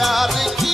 प्यार की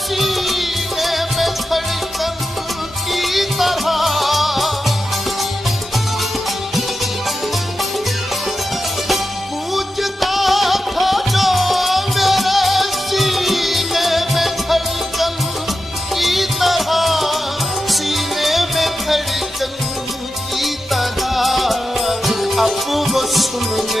for my name.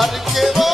हर के वो सदमा